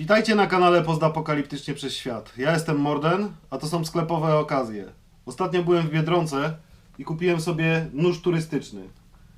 Witajcie na kanale Postapokaliptycznie przez świat. Ja jestem Morden, a to są sklepowe okazje. Ostatnio byłem w Biedronce i kupiłem sobie nóż turystyczny,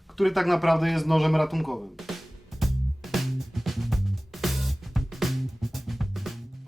który tak naprawdę jest nożem ratunkowym.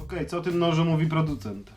Okej, co o tym nożu mówi producent?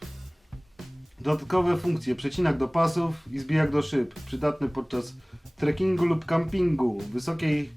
Dodatkowe funkcje, przecinak do pasów i zbijak do szyb, przydatny podczas trekkingu lub campingu, wysokiej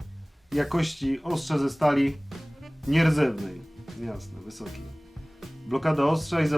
jakości ostrze ze stali nierdzewnej. Jasne, wysokiej. Blokada ostrza i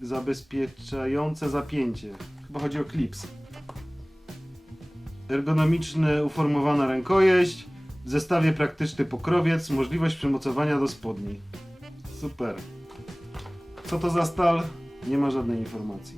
zabezpieczające zapięcie. Chyba chodzi o klips. Ergonomiczny, uformowana rękojeść, w zestawie praktyczny pokrowiec, możliwość przymocowania do spodni. Super. Co to za stal? Nie ma żadnej informacji.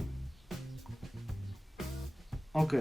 Ok.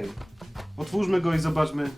Otwórzmy go i zobaczmy,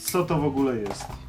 co to w ogóle jest.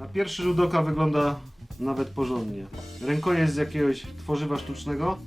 Na pierwszy rzut oka wygląda nawet porządnie. Rękojeść z jakiegoś tworzywa sztucznego,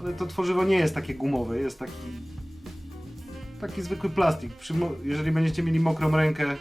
ale to tworzywo nie jest takie gumowe, jest taki taki zwykły plastik. Jeżeli będziecie mieli mokrą rękę,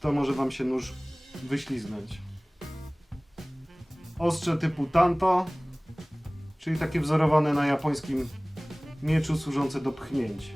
to może wam się nóż wyśliznąć. Ostrze typu tanto, czyli takie wzorowane na japońskim mieczu służące do pchnięć.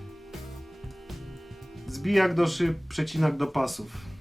Zbijak do szyb, przecinak do pasów.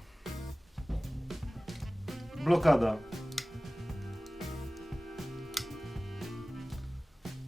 Blokada.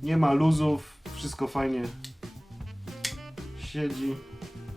Nie ma luzów, wszystko fajnie siedzi.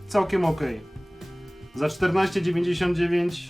Całkiem ok. Za 14,99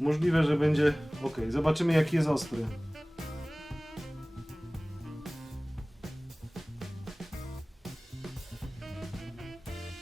możliwe, że będzie ok. Zobaczymy jaki jest ostry.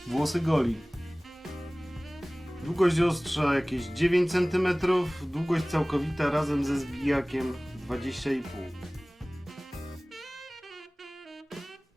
Włosy goli. Długość ostrza jakieś 9 cm, długość całkowita razem ze zbijakiem 20,5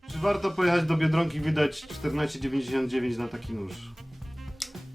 Czy warto pojechać do Biedronki wydać 14,99 na taki nóż?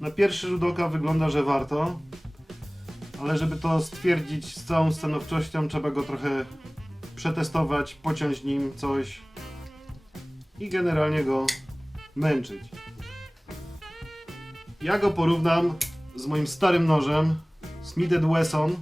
Na pierwszy rzut oka wygląda, że warto, ale żeby to stwierdzić z całą stanowczością, trzeba go trochę przetestować, pociąć nim coś i generalnie go męczyć. Ja go porównam z moim starym nożem Smith Wesson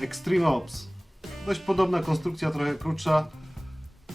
Extreme Ops. Dość podobna konstrukcja, trochę krótsza.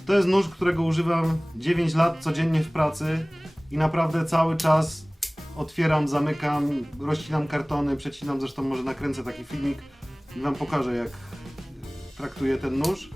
To jest nóż, którego używam 9 lat codziennie w pracy i naprawdę cały czas otwieram, zamykam, rozcinam kartony, przecinam, zresztą może nakręcę taki filmik i wam pokażę jak traktuję ten nóż.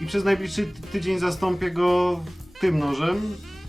I przez najbliższy ty- tydzień zastąpię go tym nożem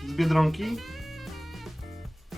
z Biedronki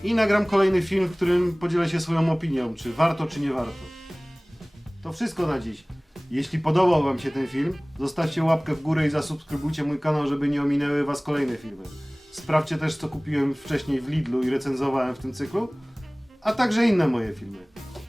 i nagram kolejny film, w którym podzielę się swoją opinią, czy warto, czy nie warto. To wszystko na dziś. Jeśli podobał Wam się ten film, zostawcie łapkę w górę i zasubskrybujcie mój kanał, żeby nie ominęły Was kolejne filmy. Sprawdźcie też, co kupiłem wcześniej w Lidlu i recenzowałem w tym cyklu, a także inne moje filmy.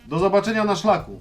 Do zobaczenia na szlaku!